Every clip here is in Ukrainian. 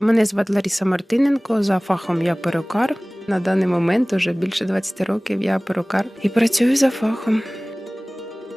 Мене звати Лариса Мартиненко. За фахом я перукар. На даний момент уже більше 20 років я перукар і працюю за фахом.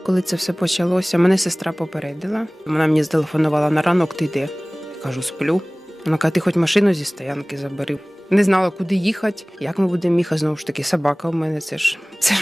Коли це все почалося, мене сестра попередила. Вона мені зателефонувала на ранок, ти де? Я кажу, сплю. Вона каже, ти хоч машину зі стоянки забери. Не знала, куди їхати, як ми будемо їхати. Знову ж таки, собака у мене. Це ж це,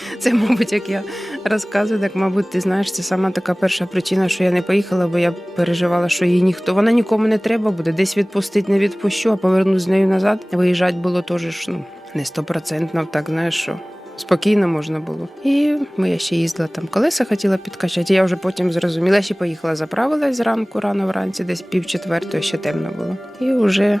це, мабуть, як я розказую, так, мабуть, ти знаєш, це сама така перша причина, що я не поїхала, бо я переживала, що її ніхто. Вона нікому не треба буде. Десь відпустить, не відпущу, а поверну з нею назад. Виїжджати було теж ну, не стопроцентно, так знаєш, що спокійно можна було. І ми я ще їздила там колеса, хотіла підкачати. Я вже потім зрозуміла, ще поїхала, заправилась зранку, рано вранці, десь пів четвертої, ще темно було. І вже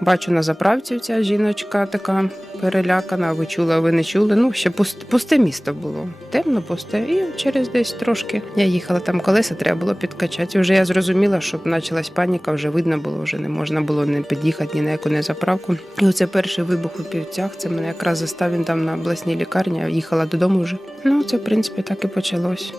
бачу на заправці ця жіночка така перелякана. Ви чула, ви не чули. Ну, ще пусте місто було. Темно, пусте. І через десь трошки я їхала там колеса, треба було підкачати. І вже я зрозуміла, що почалась паніка, вже видно було, вже не можна було не під'їхати ні на яку не заправку. І оце перший вибух у півцях. Це мене якраз застав він там на обласній лікарні. Я їхала додому вже. Ну, це в принципі так і почалось.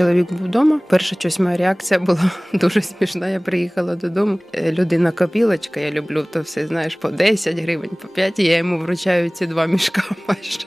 Чоловік був вдома. Перша щось моя реакція була дуже смішна. Я приїхала додому. Е, Людина копілочка, я люблю то все, знаєш, по 10 гривень, по 5, і я йому вручаю ці два мішка майже.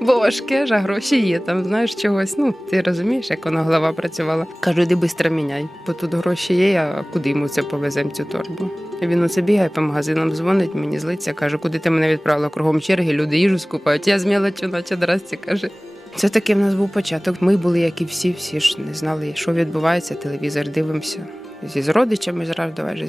Бо важке ж, а гроші є, там знаєш чогось. Ну, ти розумієш, як вона голова працювала. Кажу, іди швидко міняй, бо тут гроші є, а куди йому це повеземо цю торбу? Він оце бігає по магазинам, дзвонить, мені злиться, каже, куди ти мене відправила кругом черги, люди їжу скупають. Я з мелочі, наче здрасті, каже. Це такий в нас був початок. Ми були, як і всі, всі ж не знали, що відбувається, телевізор дивимося. Зі з родичами зразу давай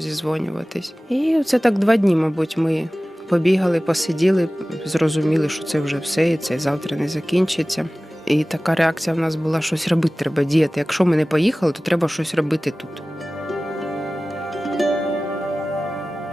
зізвонюватись. І це так два дні, мабуть, ми побігали, посиділи, зрозуміли, що це вже все, і це завтра не закінчиться. І така реакція в нас була: щось робити, треба діяти. Якщо ми не поїхали, то треба щось робити тут.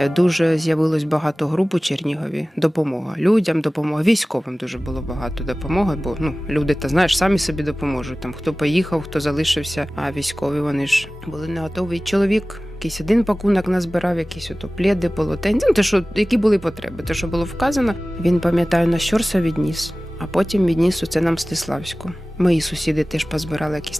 Дуже з'явилось багато груп у Чернігові. Допомога людям, допомога військовим дуже було багато допомоги, бо ну люди та знаєш самі собі допоможуть. Там хто поїхав, хто залишився, а військові вони ж були не готові. Чоловік. Якийсь один пакунок назбирав, якісь ото пледи, полотенці. Ну, те, що які були потреби, те, що було вказано, він пам'ятаю на Щорса відніс, а потім відніс це нам Стиславську. Мої сусіди теж позбирали якісь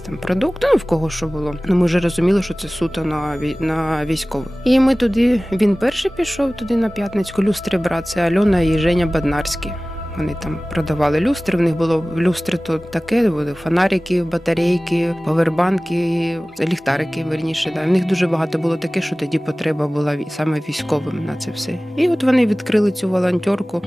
там продукти, ну в кого що було. Ну ми вже розуміли, що це суто на на військових. І ми туди. Він перший пішов туди на п'ятницьку. Люстри брат, це Альона і Женя Баднарські. Вони там продавали люстри. В них було люстри то таке, були фонарики, батарейки, повербанки, ліхтарики, верніше. Да. В них дуже багато було таке, що тоді потреба була саме військовим на це все. І от вони відкрили цю волонтерку.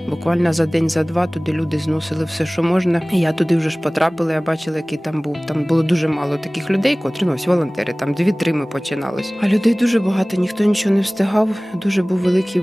Буквально за день, за два туди люди зносили все, що можна. І я туди вже ж потрапила. Я бачила, який там був. Там було дуже мало таких людей, котрі ну, ось волонтери. Там дві-три ми починались. А людей дуже багато, ніхто нічого не встигав. Дуже був великий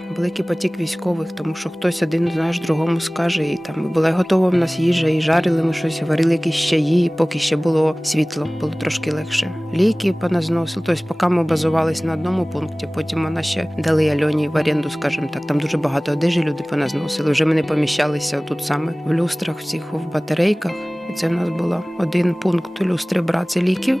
великий потік військових, тому що хтось один знаєш другому скаже, і там була готова в нас їжа, і жарили ми щось, варили якісь чаї, поки ще було світло, було трошки легше. Ліки поназносили. Тобто, поки ми базувались на одному пункті, потім вона ще дали Альоні в оренду, скажімо так. Там дуже багато одежі люди поназносили. Вже ми не поміщалися тут саме в люстрах, всіх в батарейках. Це в нас було один пункт люстри браці ліків,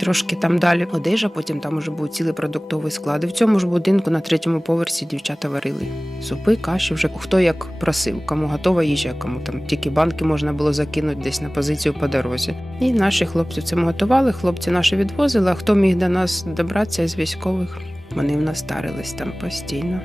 трошки там далі одежа, потім там уже був цілий продуктовий склад. І в цьому ж будинку на третьому поверсі дівчата варили супи, каші. Вже хто як просив, кому готова їжа, кому там тільки банки можна було закинути десь на позицію по дорозі. І наші хлопці цим готували. Хлопці наші відвозили. А хто міг до нас добратися із військових? Вони в нас старились там постійно.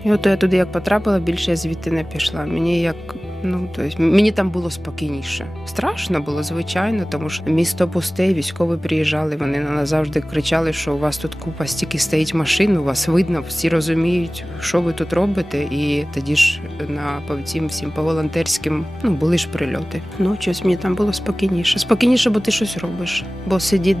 І от я туди як потрапила, більше я звідти не пішла. Мені як ну тобто, мені там було спокійніше. Страшно було, звичайно, тому що місто пусте, військові приїжджали. Вони на нас завжди кричали, що у вас тут купа стільки стоїть машин, у вас видно, всі розуміють, що ви тут робите. І тоді ж на по цим всім по волонтерським ну були ж прильоти. Ну щось мені там було спокійніше. Спокійніше, бо ти щось робиш. Бо сидіти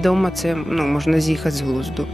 вдома, це ну можна з'їхати з глузду.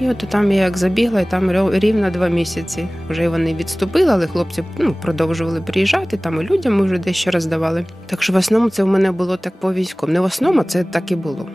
І от там я як забігла, і там рівно два місяці. Вже вони відступили, але хлопці ну, продовжували приїжджати, там і людям ми вже дещо роздавали. Так що в основному це в мене було так по військом. Не в основному, це так і було.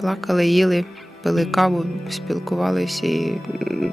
Плакали, їли, пили каву, спілкувалися. І,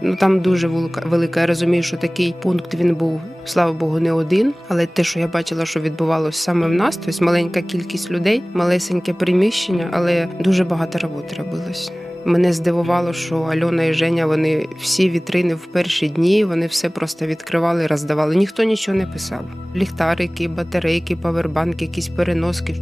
ну, там дуже велика. Я розумію, що такий пункт він був, слава Богу, не один. Але те, що я бачила, що відбувалося саме в нас, тобто маленька кількість людей, малесеньке приміщення, але дуже багато роботи робилось. Мене здивувало, що Альона і Женя вони всі вітрини в перші дні, вони все просто відкривали, роздавали. Ніхто нічого не писав. Ліхтарики, батарейки, павербанки, якісь переноски.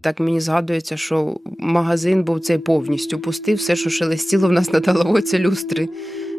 Так мені згадується, що магазин був цей повністю пустий, все, що шелестіло в нас на голові, це люстри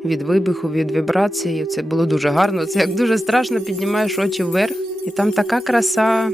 від вибуху, від вібрації. Це було дуже гарно. Це як дуже страшно, піднімаєш очі вверх, і там така краса,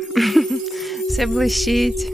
все блищить.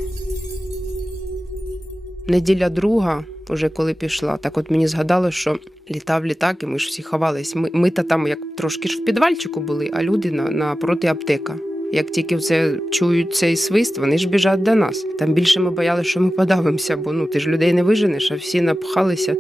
Неділя друга, уже коли пішла, так от мені згадало, що літав літак, і ми ж всі ховались. Ми, ми та там як трошки ж в підвальчику були, а люди на, напроти аптека. Як тільки це чують цей свист, вони ж біжать до нас. Там більше ми боялися, що ми подавимося, бо ну ти ж людей не виженеш, а всі напхалися.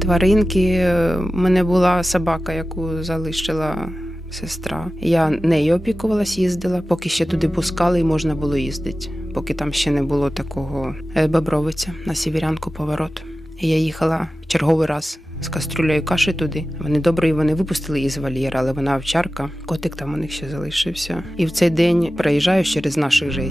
Тваринки, У мене була собака, яку залишила сестра. Я нею опікувалась, їздила, поки ще туди пускали і можна було їздити, поки там ще не було такого е, бобровиця на сівірянку поворот. І я їхала черговий раз з каструлею каші туди. Вони добре, і вони випустили її з вольєра, але вона овчарка. Котик там у них ще залишився. І в цей день проїжджаю через наших же,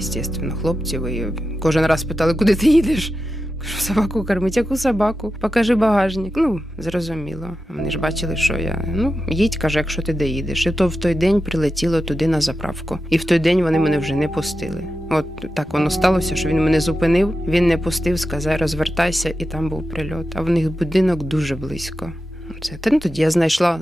звісно, хлопців. І кожен раз питали, куди ти їдеш. Кажу, собаку кормить, яку собаку? Покажи багажник. Ну, зрозуміло. Вони ж бачили, що я. Ну, їдь, каже, якщо ти доїдеш. І то в той день прилетіло туди на заправку. І в той день вони мене вже не пустили. От так воно сталося, що він мене зупинив, він не пустив, сказав, розвертайся, і там був прильот. А в них будинок дуже близько. Це та, ну, тоді я знайшла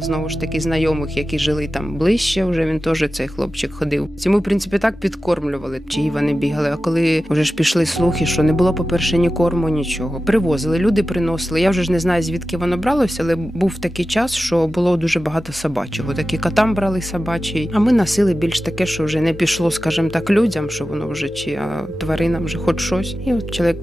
знову ж таки знайомих, які жили там ближче. Вже він теж цей хлопчик ходив. Цьому, в принципі, так підкормлювали, чиї вони бігали. А коли вже ж пішли слухи, що не було, по-перше, ні корму, нічого. Привозили, люди приносили. Я вже ж не знаю, звідки воно бралося, але був такий час, що було дуже багато собачого. Такі котам брали собачий. А ми носили більш таке, що вже не пішло, скажімо так, людям, що воно вже чи а тваринам вже хоч щось. І от чоловік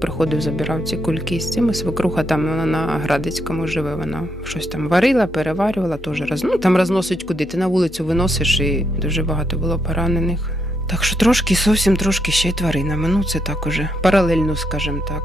приходив, забирав ці кульки з цими свекруха. Там вона на Градицькому живе. Вона щось там варила, переварювала, теж роз... ну, там розносить куди. Ти на вулицю виносиш, і дуже багато було поранених. Так що трошки, зовсім трошки ще й тваринами. Ну, це так уже паралельно, скажімо так.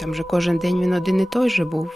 Там же кожен день він один і той же був.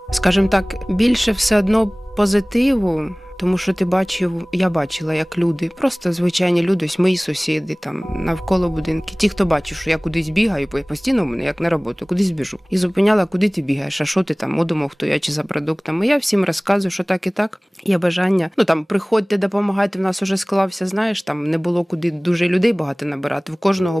Скажімо так, більше все одно позитиву, тому що ти бачив, я бачила, як люди, просто звичайні люди, ось мої сусіди, там навколо будинки. Ті, хто бачив, що я кудись бігаю, бо я постійно мене як на роботу, кудись біжу. І зупиняла, куди ти бігаєш, а що ти там, думав, хто я чи за продуктами. Я всім розказую, що так і так. Є бажання. Ну там приходьте, допомагайте. В нас уже склався. Знаєш, там не було куди дуже людей багато набирати. В кожного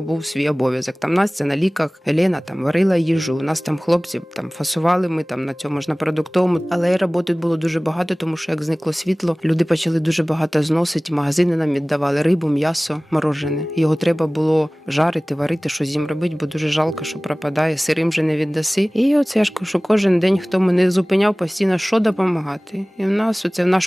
був свій обов'язок. Там Настя на ліках, Елена там варила їжу. У нас там хлопці там фасували. Ми там на цьому ж на продуктовому. Але роботи було дуже багато, тому що як зникло світло, люди почали дуже багато зносити. Магазини нам віддавали рибу, м'ясо, морожене. Його треба було жарити, варити, щось їм робити, бо дуже жалко, що пропадає. Сирим вже не віддаси. І оце я ж кажу, що кожен день, хто мене зупиняв, постійно що допомагати. І в нас оце в наш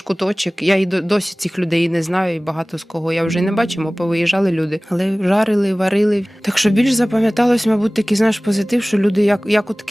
куточок. Я і досі цих людей не знаю, і багато з кого я вже не бачу, бо повиїжджали люди. Але жарили, варили. Так що більш запам'яталось, мабуть, такий знаєш позитив, що люди як як от.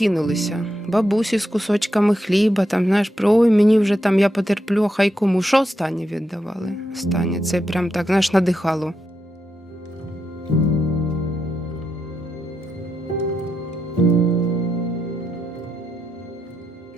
Бабусі з кусочками хліба, там знаєш, про ой, мені вже там я потерплю, а хай кому. Що останнє віддавали? Останнє. Це прям так, знаєш, надихало.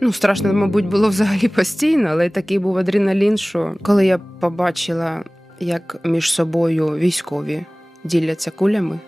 Ну, страшно, мабуть, було взагалі постійно, але такий був адреналін, що коли я побачила, як між собою військові діляться кулями,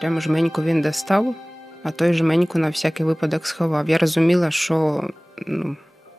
прямо жменьку він достав, а той жменьку на всякий випадок сховав. Я розуміла, що ну,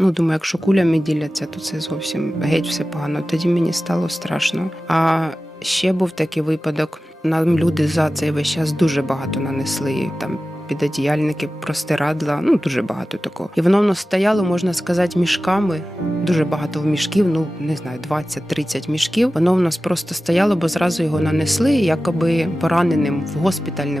ну думаю, якщо кулями діляться, то це зовсім геть все погано. Тоді мені стало страшно. А ще був такий випадок. Нам люди за цей весь час дуже багато нанесли там підодіяльники, простирадла, ну дуже багато такого. І воно воно стояло, можна сказати, мішками. Дуже багато в мішків, ну не знаю, 20-30 мішків. Воно в нас просто стояло, бо зразу його нанесли, якоби пораненим в госпіталь не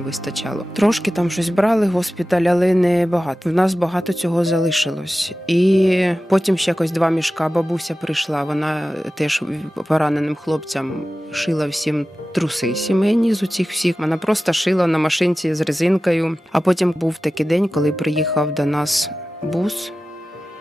вистачало. Трошки там щось брали госпіталь, але не багато. В нас багато цього залишилось. І потім ще якось два мішка. Бабуся прийшла. Вона теж пораненим хлопцям шила всім труси сімейні з усіх всіх. Вона просто шила на машинці з резинкою. А потім був такий день, коли приїхав до нас бус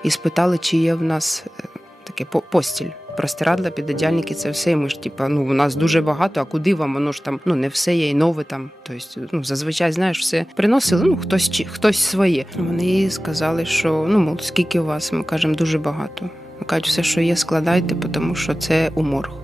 і спитали, чи є в нас е, таке постіль. Простирадла, підодяльники, це все. Ми ж типа, ну у нас дуже багато. А куди вам? Воно ж там ну не все є і нове там. Тобто, ну зазвичай знаєш, все приносили. Ну хтось чи хтось своє. Вони сказали, що ну мол, скільки у вас? Ми кажемо дуже багато. Ми кажуть, все, що є, складайте, тому що це у морг.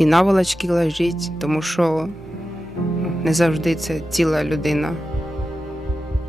І наволочки лежіть, тому що не завжди це ціла людина.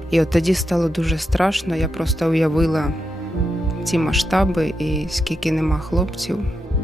І от тоді стало дуже страшно. Я просто уявила ці масштаби і скільки нема хлопців.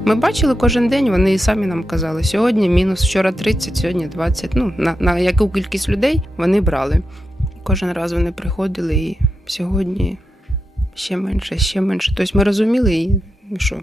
Ми бачили кожен день, вони і самі нам казали, сьогодні мінус, вчора 30, сьогодні 20. Ну, на, на яку кількість людей вони брали. Кожен раз вони приходили і сьогодні ще менше, ще менше. Тобто ми розуміли, і що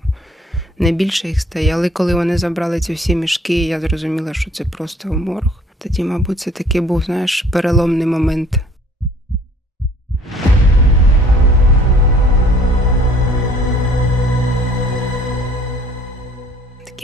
не більше їх стає. Але коли вони забрали ці всі мішки, я зрозуміла, що це просто морг. Тоді, мабуть, це такий був, знаєш, переломний момент.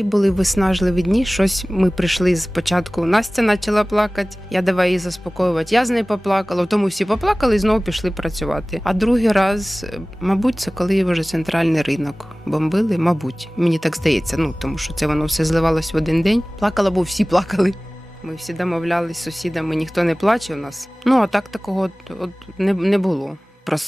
Такі були виснажливі дні. Щось ми прийшли спочатку. Настя почала плакати. Я давай її заспокоювати. Я з нею поплакала. В тому всі поплакали і знову пішли працювати. А другий раз, мабуть, це коли вже центральний ринок бомбили. Мабуть, мені так здається. Ну тому що це воно все зливалось в один день. Плакала, бо всі плакали. Ми всі домовлялись з сусідами, ніхто не плаче у нас. Ну а так такого от, от не, не було.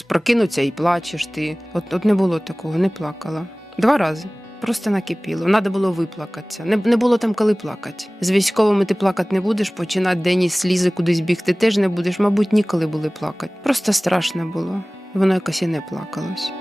Прокинуться і плачеш ти. От, от не було такого, не плакала. Два рази. Просто накипіло. Треба було виплакатися. Не, не було там коли плакати. З військовими ти плакати не будеш, починати день із слізи кудись бігти теж не будеш. Мабуть, ніколи були плакати. Просто страшно було. Воно якось і не плакалось.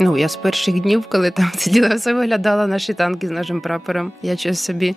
Ну, я з перших днів, коли там сиділа, все виглядала наші танки з нашим прапором. Я щось собі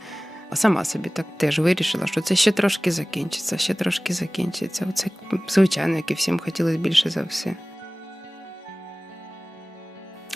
сама собі так теж вирішила, що це ще трошки закінчиться, ще трошки закінчиться. Оце звичайно, як і всім хотілося більше за все.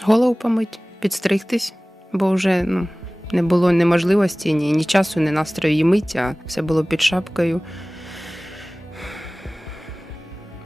Голову помить, підстригтись, бо вже ну, не було ні можливості, ні, ні часу, ні настрою її мить, а все було під шапкою.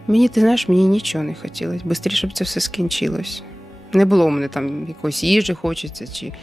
Мені, ти знаєш, мені нічого не хотілося. Бистріше б це все скінчилось. Не було у мене там якоїсь їжі хочеться. чи...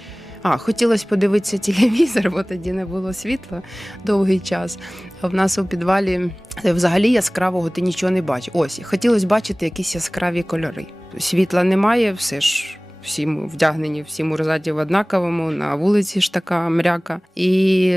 А, хотілося подивитися телевізор, бо тоді не було світла довгий час. В нас у підвалі е, взагалі яскравого ти нічого не бачиш. Ось, хотілося бачити якісь яскраві кольори. Світла немає, все ж. Всі вдягнені, всі мурзаті в однаковому, на вулиці ж така мряка. І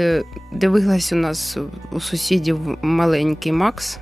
дивилась у нас у сусідів маленький Макс.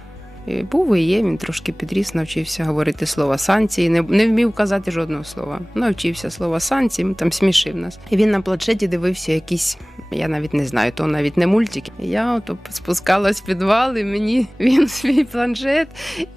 Був і є, він трошки підріс, навчився говорити слова санкції, не, не вмів казати жодного слова. Навчився слова санкції, там смішив нас. І він на планшеті дивився якісь, я навіть не знаю, то навіть не мультики. Я ото спускалась в підвал, і мені він свій планшет.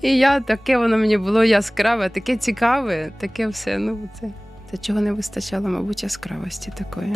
І я таке воно мені було яскраве, таке цікаве, таке все. Ну, це, це чого не вистачало, мабуть, яскравості такої.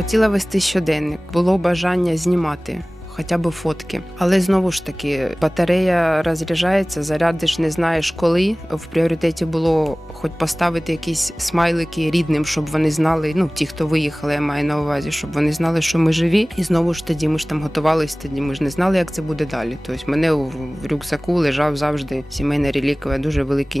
Хотіла вести щоденник, було бажання знімати. Хоча б фотки, але знову ж таки батарея розряджається, зарядиш, не знаєш коли. В пріоритеті було хоч поставити якісь смайлики рідним, щоб вони знали. Ну ті, хто виїхали, я маю на увазі, щоб вони знали, що ми живі. І знову ж тоді ми ж там готувалися. Тоді ми ж не знали, як це буде далі. Тобто мене в рюкзаку лежав завжди сімейна реліквія, дуже великий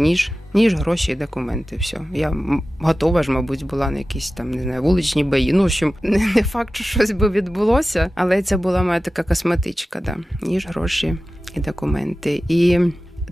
ніж. Ніж, гроші і документи. Все. Я готова ж, мабуть, була на якісь там не знаю, вуличні бої. Ну, в общем, не, факт, що щось би відбулося, але це була моя така косметичка. Да. Ніж, гроші і документи. І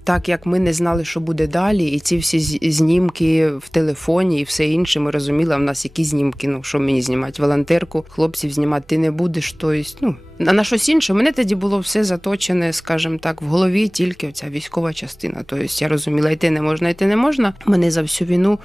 так як ми не знали, що буде далі, і ці всі знімки в телефоні і все інше, ми розуміли, в нас які знімки, ну що мені знімати, волонтерку, хлопців знімати ти не будеш. Тобто, ну, а на щось інше. Мене тоді було все заточене, скажімо так, в голові тільки ця військова частина. Тобто я розуміла, йти не можна, йти не можна. Мене за всю війну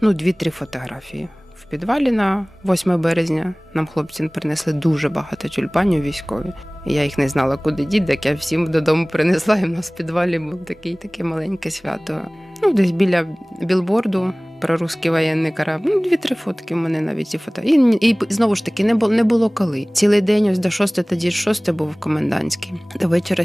ну, дві-три фотографії. Підвалі на 8 березня нам хлопці принесли дуже багато тюльпанів військові. Я їх не знала, куди діти, так я всім додому принесла. І в нас в підвалі був такий таке маленьке свято. Ну, десь біля білборду про русський воєнний корабль. Ну, дві-три фотки в мене навіть і фото. І, і знову ж таки не було не було коли. Цілий день ось до шости, тоді шосте був комендантський. До вечора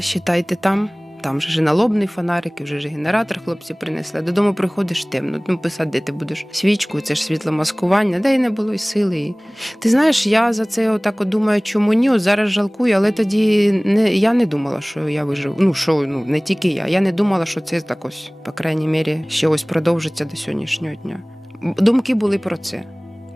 считайте там. Там же ж налобний фонарик, і вже ж генератор хлопці принесли. Додому приходиш темно. Ну, писати, де ти будеш свічку, це ж світломаскування, де й не було й сили. І... Ти знаєш, я за це отак от думаю, чому ні? Зараз жалкую, але тоді не я не думала, що я виживу. Ну що ну не тільки я. Я не думала, що це так ось, по крайній мірі, ще ось продовжиться до сьогоднішнього дня. Думки були про це.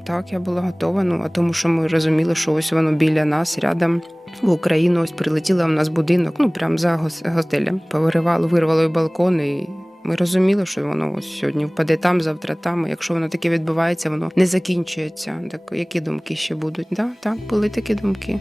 Так, я була готова, ну а тому, що ми розуміли, що ось воно біля нас, рядом в Україну ось прилетіла в нас будинок, ну прямо за гостелем. Повиривало, вирвало балкон, і ми розуміли, що воно ось сьогодні впаде там, завтра там. І Якщо воно таке відбувається, воно не закінчується. Так які думки ще будуть? Да, Так, були такі думки.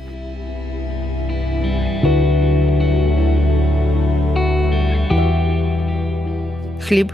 Хліб.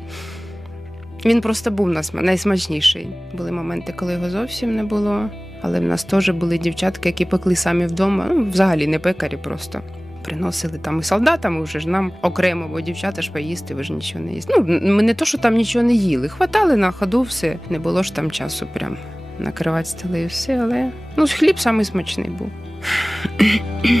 Він просто був нас найсмачніший. Були моменти, коли його зовсім не було. Але в нас теж були дівчатки, які пекли самі вдома. Ну, взагалі не пекарі просто. Приносили там і солдатам, вже ж нам окремо, бо дівчата ж поїсти, ви ж нічого не їсти. Ну, ми не то, що там нічого не їли. Хватали на ходу все. Не було ж там часу прям накривати столи і все, але ну, хліб самий смачний був.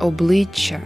Обличчя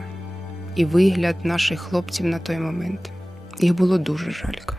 і вигляд наших хлопців на той момент. Їх було дуже жалько.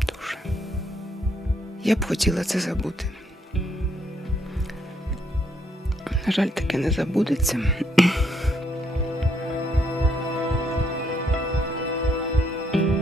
Дуже. Я б хотіла це забути. На жаль, таке не забудеться.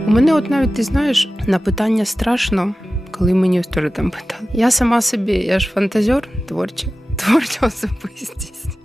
У мене, от навіть ти знаєш, на питання страшно, коли мені теж там питали. Я сама собі, я ж фантазер, творча, творча особистість.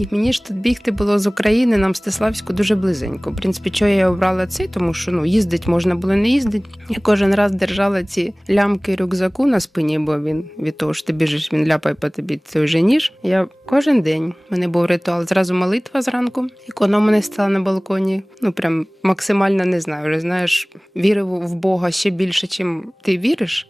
І мені ж тут бігти було з України на Мстиславську дуже близенько. В принципі, чого я обрала цей, тому що ну їздить можна було не їздити. Я кожен раз держала ці лямки рюкзаку на спині, бо він від того що ти біжиш, він ляпає по тобі той же ніж. Я кожен день у мене був ритуал. Зразу молитва зранку. Ікона мене стала на балконі. Ну прям максимально не знаю. Вже знаєш, вірив в Бога ще більше, чим ти віриш,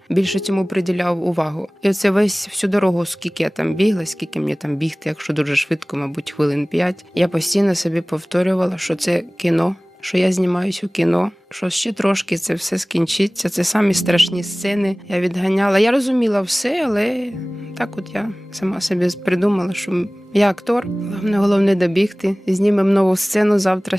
більше цьому приділяв увагу. І оце весь всю дорогу, скільки я там бігла, скільки мені там бігти, якщо дуже швидко, мабуть, хвилин п'ять. Я постійно собі повторювала, що це кіно, що я знімаюсь у кіно, що ще трошки це все скінчиться. Це самі страшні сцени. Я відганяла. Я розуміла все, але так от я сама собі придумала, що я актор, головне, головне добігти. Знімемо нову сцену. Завтра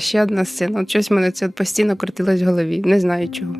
ще одна сцена. От щось мене це постійно крутилось в голові. Не знаю чого.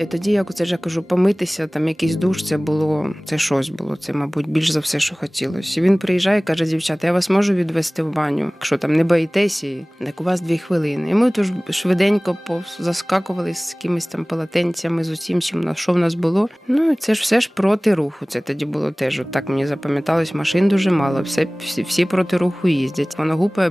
І тоді, як це ж я кажу, помитися, там якийсь душ, це було це щось було. Це, мабуть, більш за все, що хотілося. І він приїжджає, і каже, дівчата, я вас можу відвести в баню, якщо там не боїтесь, і так у вас дві хвилини. І ми тож швиденько заскакували з якимись там полотенцями, з усім, чим що в нас було. Ну і це ж все ж проти руху. Це тоді було теж. От так мені запам'яталось, машин дуже мало. Все всі, всі проти руху їздять. Воно гупає,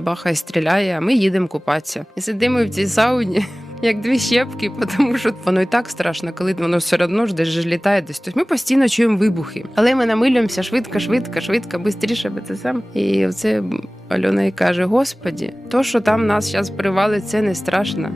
бахає, стріляє, а ми їдемо купатися. І сидимо в цій сауні як дві щепки, тому що воно і так страшно, коли воно все одно ж десь літає десь. Тобто ми постійно чуємо вибухи. Але ми намилюємося швидко, швидко, швидко, швидше, бо це сам. І це Альона і каже: Господі, то, що там нас зараз привалить, це не страшно.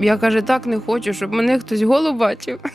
Я каже, так не хочу, щоб мене хтось голову бачив.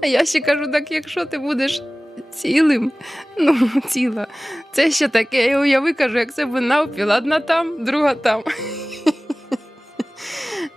А я ще кажу: так якщо ти будеш. Цілим, ну, ціла. Це ще таке. Я уяви кажу, як це би навпіл, одна там, друга там.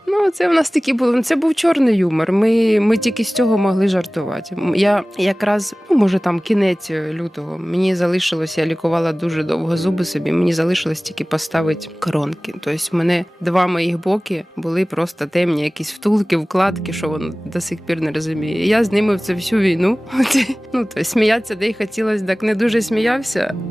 Ну, це в нас такі було. Це був чорний юмор. Ми ми тільки з цього могли жартувати. Я якраз, ну може, там кінець лютого, мені залишилося, я лікувала дуже довго зуби собі. Мені залишилось тільки поставити коронки. Тобто, мене два моїх боки були просто темні, якісь втулки, вкладки, що воно до сих пір не розуміє. Я з ними в це всю війну. Ну, тобто, сміятися, де й хотілося, так не дуже сміявся.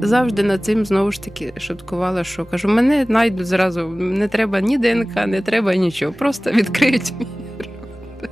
Завжди над цим знову ж таки шуткувала, що кажу, мене знайдуть зразу, не треба ні ДНК, не треба нічого просто відкриють мій рот.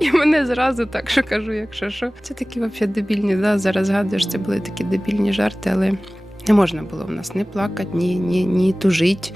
І мене зразу так, що кажу, якщо що. Це такі взагалі дебільні, да? зараз згадуєш, це були такі дебільні жарти, але не можна було в нас не плакати, ні, ні, ні тужити,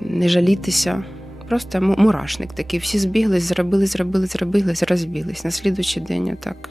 не жалітися. Просто мурашник такий. Всі збіглись, зробили, зробили, зробили, розбіглись. На слідуючий день отак.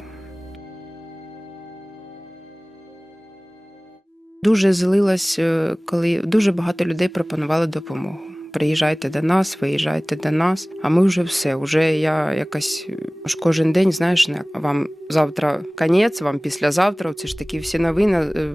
Дуже злилась, е, коли дуже багато людей пропонували допомогу приїжджайте до нас, виїжджайте до нас. А ми вже все. Вже я якась ж кожен день, знаєш, не вам завтра конець, вам післязавтра. Це ж такі всі новини. Е,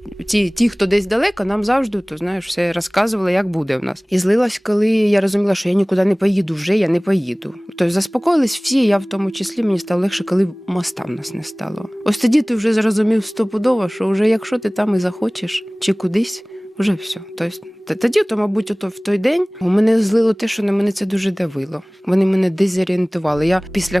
ті, ті, хто десь далеко, нам завжди то знаєш, все розказували, як буде в нас. І злилась, коли я розуміла, що я нікуди не поїду, вже я не поїду. Тобто заспокоїлись всі, я в тому числі мені стало легше, коли моста в нас не стало. Ось тоді ти вже зрозумів стопудово, що вже якщо ти там і захочеш чи кудись, вже все. Тобто тоді, то, мабуть, ото в той день у мене злило те, що на мене це дуже давило. Вони мене дезорієнтували. Я після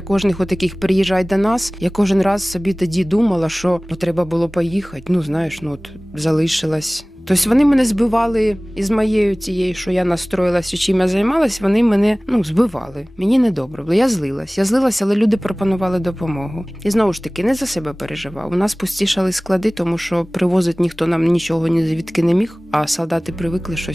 кожних отаких приїжджай до нас. Я кожен раз собі тоді думала, що ну, треба було поїхати. Ну знаєш, ну от залишилась Тобто вони мене збивали із моєю цією, що я настроїлася, чим я займалась, вони мене ну, збивали. Мені недобре було. Я злилась. Я злилася, але люди пропонували допомогу. І знову ж таки, не за себе переживав. У нас пустішали склади, тому що привозить ніхто нам нічого ні звідки не міг. А солдати привикли, що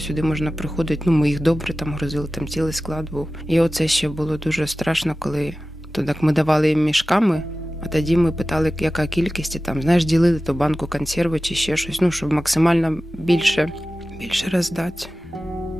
сюди можна приходити. Ну, ми їх добре там грузили, там цілий склад був. І оце ще було дуже страшно, коли то так ми давали їм мішками. А тоді ми питали, яка кількість, і там, знаєш, ділили то банку консерви чи ще щось, ну, щоб максимально більше, більше роздати.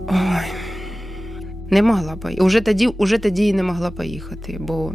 Ой. Не могла поїхати. Уже тоді, уже тоді і не могла поїхати, бо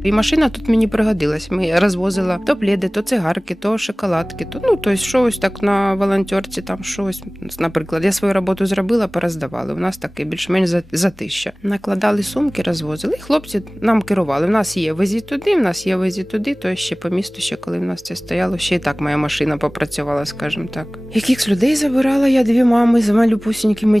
І машина тут мені пригодилась. Ми розвозила то пледи, то цигарки, то шоколадки, то ну тобто щось так на волонтерці, там щось. Наприклад, я свою роботу зробила, пороздавали. У нас таке більш-менш за- затища. Накладали сумки, розвозили. І хлопці нам керували. У нас є везі туди, в нас є везі туди, то ще по місту, ще коли в нас це стояло, ще і так моя машина попрацювала, скажімо так. Яких людей забирала я дві мами з малюпусінькими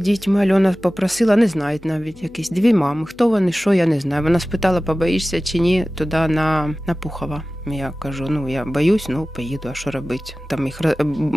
дітьми. Альона попросила, не знають навіть якісь дві мами. Хто вони, що я не знаю. Вона спитала, побоїшся чи ні, туди на, на Пухова. Я кажу, ну я боюсь, ну поїду, а що робити? Там їх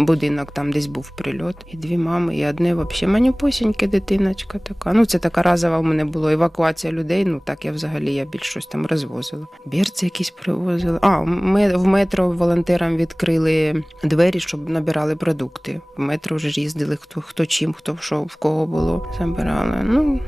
будинок, там десь був прильот. І дві мами, і одне взагалі манюпусіньке дитиночка така. Ну, це така разова в мене була евакуація людей. Ну так я взагалі я більш щось там розвозила. Бірці якісь привозили. А, ми в метро волонтерам відкрили двері, щоб набирали продукти. В метро вже їздили, хто хто чим, хто що, в кого було. Забирали. Ну,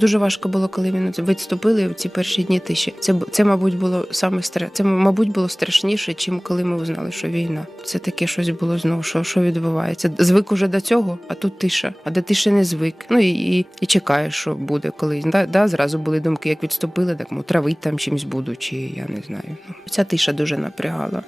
Дуже важко було, коли він відступили в ці перші дні тиші. Це це, мабуть, було саме стра... Це, мабуть, було страшніше, чим коли ми узнали, що війна. Це таке щось було знову, що, що відбувається. Звик уже до цього, а тут тиша. А до тиші не звик. Ну і, і, і чекаєш, що буде колись. Да, да, зразу були думки, як відступили, так ну, травить там чимось буду, чи я не знаю. Ну, ця тиша дуже напрягала.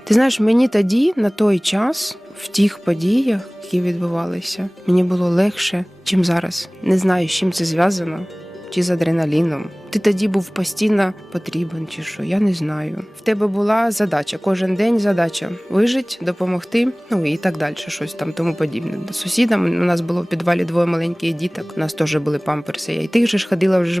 Ти знаєш, мені тоді, на той час, в тих подіях, які відбувалися, мені було легше, чим зараз. Не знаю, з чим це зв'язано, чи з адреналіном. Ти тоді був постійно потрібен, чи що, я не знаю. В тебе була задача, кожен день задача вижити, допомогти, ну і так далі, щось там тому подібне. Сусідам у нас було в підвалі двоє маленьких діток. У нас теж були памперси. Я і тих же ж ходила, вже ж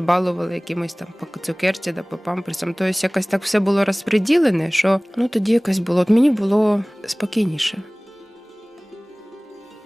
балувала якимось там по цукерці да по памперсам. Тобто якось так все було розподілене, що ну тоді якось було. От мені було спокійніше.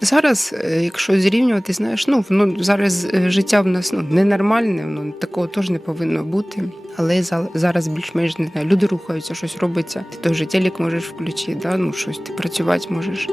Зараз, е, якщо зрівнювати, знаєш, ну, ну зараз е, життя в нас ну, ненормальне, ну, такого теж не повинно бути. Але зараз більш-менш не знаю, люди рухаються, щось робиться. Ти той же телек можеш включити, да? ну, щось ти працювати можеш.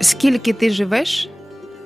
Скільки ти живеш,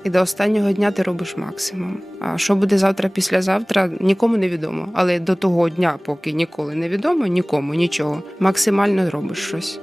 і до останнього дня ти робиш максимум. А що буде завтра, післязавтра, нікому не відомо. Але до того дня, поки ніколи не відомо, нікому нічого. Максимально робиш щось.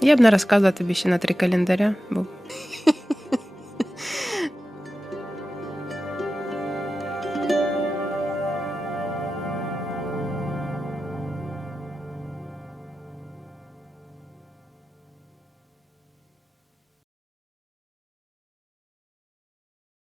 Я б не розказала тобі ще на три календаря, бо